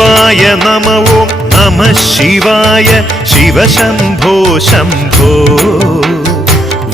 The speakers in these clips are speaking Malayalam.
ശിവായ നമ ഓം നമ ശിവായ ശിവശംഭോ ശംഭോ.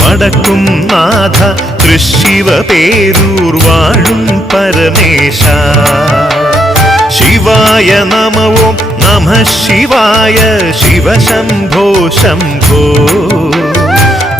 വടക്കും നാഥ തൃശിവ പേരൂർ വാഴും പരമേശ. ശിവായ നമ ഓം നമ ശിവായ ശിവശംഭോ ശംഭോ.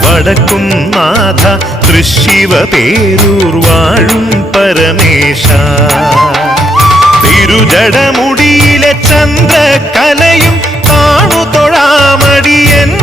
വടക്കും നാഥ തൃശിവ പേരൂർ വാഴും പരമേശ. சந்திர கலையும் காணு தொழாமடியன்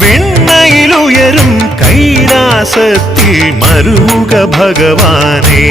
விண்ணையிலுயரும் கைலாசத்தில் மருக பகவானே.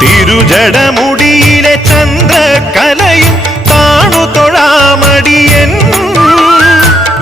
திருஜடமுடியிலே சந்திர கலையும் காணு தொழாமடியன்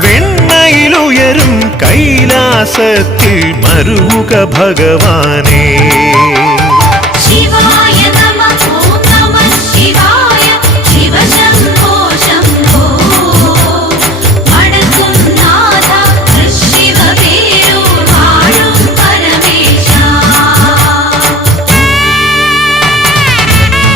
விண்ணையிலுயரும் கைலாசத்தில் மருக பகவானே. சிவாய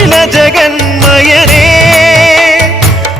അഖില ജഗന്മയനേ.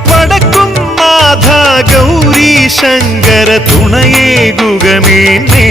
വടക്കും നാഥ ഗൗരി ശങ്കര തുണയേകുകമേന്നേ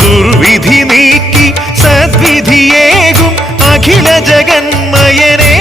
ദുർവിധി നീക്കി സദ്വിധിയേകും അഖില ജഗന്മയനേ.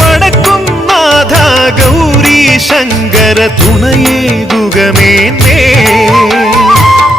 വടക്കും നാഥ ഗൗരി ശങ്കര തുണയേകുകമേന്നേ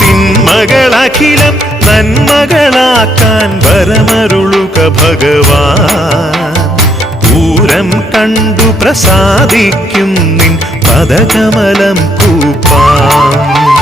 തിന്മകളഖിലം നന്മകളാക്കാൻ വരമരുളുക ഭഗവാൻ. പൂരം കണ്ടു പ്രസാദിക്കും നിൻ പദകമലം കൂപ്പാം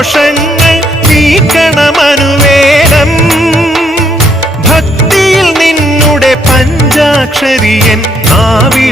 മൃതിദോഷങ്ങൾ നീക്കണമനുവേലം ഭക്തിയിൽ നിന്നുടെ പഞ്ചാക്ഷരിയൻ നാവിലുണർത്തേണം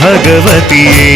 ഭഗവതിയെ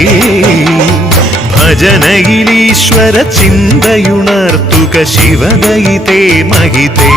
ഭജനയിലീശ്വര ചിന്തയുണർത്തുക ശിവദയിതേ മഹിതേ.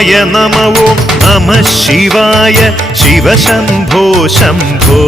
ശിവായ നമവോ നമ ശിവായ ശിവശംഭോ ശംഭോ.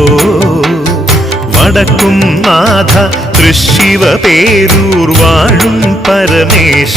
വടക്കും നാഥ തൃശിവ പേരൂർ വാഴും പരമേശ.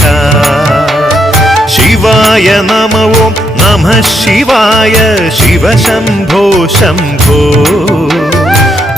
ശിവായ നമവോ നമ ശിവായ ശിവശംഭോ ശംഭോ.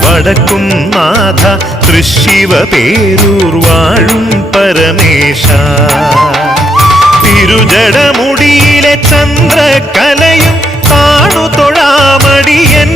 വടക്കും നാഥ തൃശിവ പേരൂർ വാഴും പരമേശ. തിരുജടമുടിയിലെ ചന്ദ്രകലയും കാണു തൊഴാമടിയൻ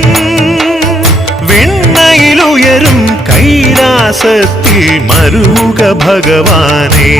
വെണ്ണയിലുയരും കൈലാസത്തിൽ മരുക ഭഗവാനേ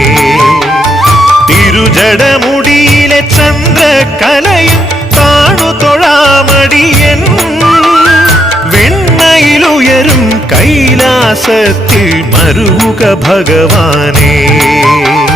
തിരുജടമുടിയിലെ ചന്ദ്രകലയും കാണു തൊഴാമടിയൻ വെണ്ണയിലുയരും കൈലാസത്തിൽ മരുക ഭഗവാനേ ശിവായ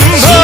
yandı